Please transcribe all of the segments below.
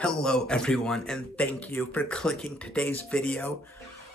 Hello everyone and thank you for clicking today's video.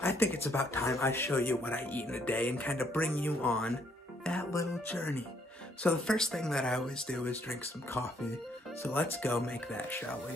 I think it's about time I show you what I eat in a day and kind of bring you on that little journey. So the first thing that I always do is drink some coffee. So let's go make that, shall we?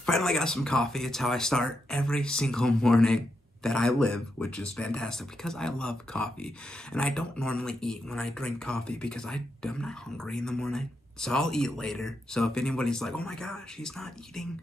Finally got some coffee. It's how I start every single morning that I live, which is fantastic because I love coffee. And I don't normally eat when I drink coffee because I, I'm not hungry in the morning. So I'll eat later. So if anybody's like, oh my gosh, he's not eating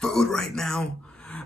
food right now,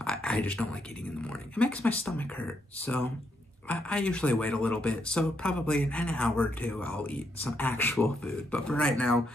I, I just don't like eating in the morning. It makes my stomach hurt. So I, I usually wait a little bit. So probably in an hour or two, I'll eat some actual food. But for right now,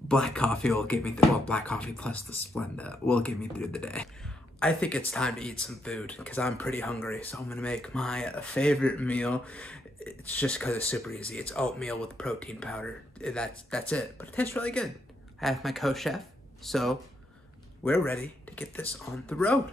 black coffee will get me through, well, black coffee plus the Splenda will get me through the day. I think it's time to eat some food because I'm pretty hungry. So I'm gonna make my favorite meal. It's just because it's super easy. It's oatmeal with protein powder. That's that's it. But it tastes really good. I have my co-chef, so we're ready to get this on the road.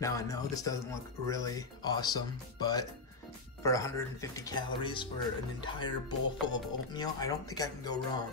Now I know this doesn't look really awesome, but for 150 calories for an entire bowl full of oatmeal, I don't think I can go wrong.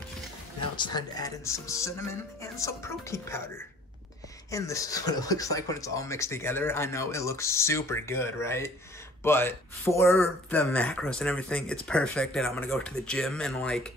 Now it's time to add in some cinnamon and some protein powder. And this is what it looks like when it's all mixed together. I know it looks super good, right? But for the macros and everything, it's perfect. And I'm gonna go to the gym in like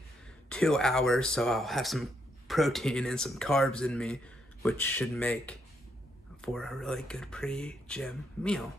two hours, so I'll have some protein and some carbs in me, which should make for a really good pre-gym meal.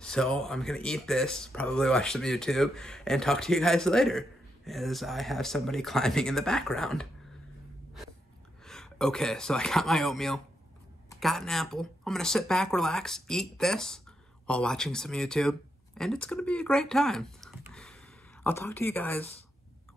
So I'm gonna eat this, probably watch some YouTube, and talk to you guys later as I have somebody climbing in the background. Okay, so I got my oatmeal, got an apple. I'm gonna sit back, relax, eat this while watching some YouTube, and it's gonna be a great time. I'll talk to you guys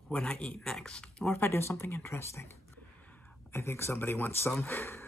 when I eat next, or if I do something interesting. I think somebody wants some.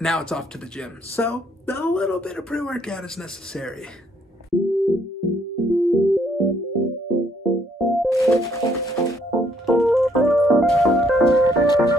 Now it's off to the gym. So a little bit of pre-workout is necessary.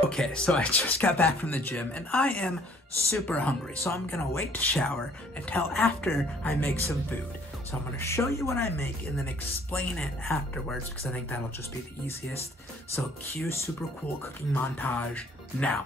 Okay, so I just got back from the gym and I am super hungry. So I'm gonna wait to shower until after I make some food. So I'm gonna show you what I make and then explain it afterwards because I think that'll just be the easiest. So cue super cool cooking montage now.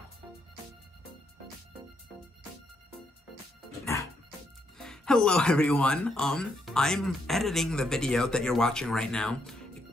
Hello everyone. Um, I'm editing the video that you're watching right now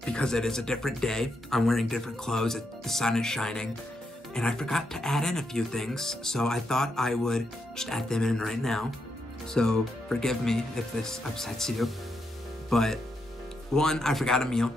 because it is a different day. I'm wearing different clothes, the sun is shining, and I forgot to add in a few things, so I thought I would just add them in right now. So forgive me if this upsets you, but one, I forgot a meal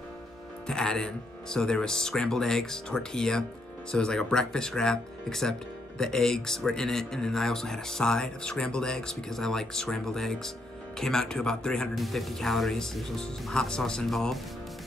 to add in. So there was scrambled eggs, tortilla, so it was like a breakfast wrap, except the eggs were in it, and then I also had a side of scrambled eggs because I like scrambled eggs. Came out to about 350 calories. There's also some hot sauce involved.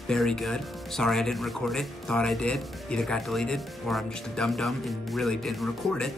Very good. Sorry I didn't record it. Thought I did. Either got deleted or I'm just a dum-dum and really didn't record it.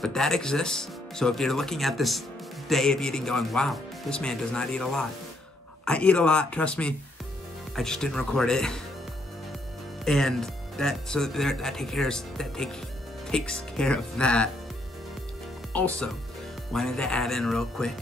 But that exists. So if you're looking at this day of eating going, wow, this man does not eat a lot. I eat a lot, trust me. I just didn't record it. And that, so there, that takes care of, that takes takes care of that. Also, wanted to add in real quick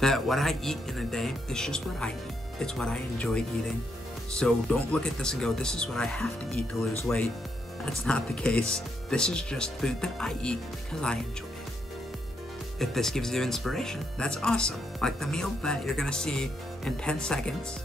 that what I eat in a day is just what I eat. It's what I enjoy eating. So don't look at this and go, this is what I have to eat to lose weight. That's not the case. This is just food that I eat because I enjoy it. If this gives you inspiration, that's awesome. Like the meal that you're gonna see in 10 seconds,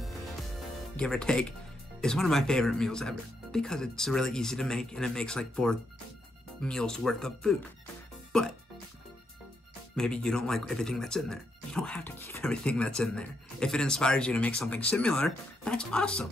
give or take, is one of my favorite meals ever because it's really easy to make and it makes like four meals worth of food. But maybe you don't like everything that's in there. You don't have to keep everything that's in there. If it inspires you to make something similar, that's awesome.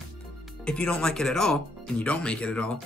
If you don't like it at all, and you don't make it at all,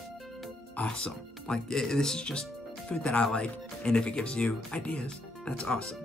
awesome. Like, it, this is just food that I like, and if it gives you ideas, that's awesome.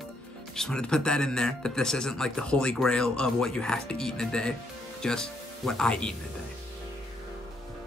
Just wanted to put that in there, that this isn't like the holy grail of what you have to eat in a day, just what I eat in a day.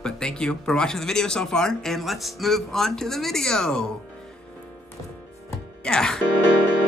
But thank you for watching the video so far, and let's move on to the video. Yeah.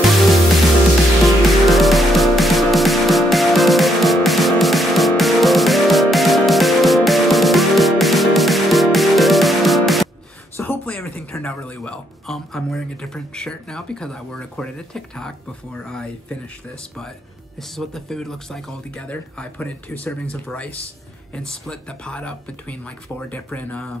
Out because I will record a TikTok before I finish this, but this is what the food looks like all together. I put in two servings of rice and split the pot up between like four different uh,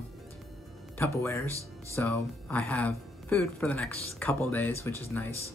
Tupperwares. So I have food for the next couple days, which is nice.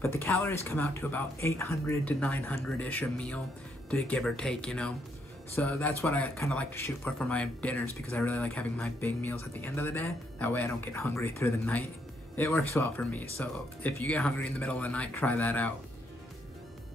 But the calories come out to about 800 to 900-ish a meal, to give or take, you know. So that's what I kind of like to shoot for for my dinners because I really like having my big meals at the end of the day. That way I don't get hungry through the night. It works well for me. So if you get hungry in the middle of the night, try that out.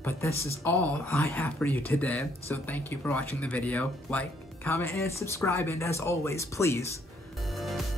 But this is all I have for you today. So thank you for watching the video. Like, comment, and subscribe. And as always, please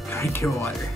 drink your water.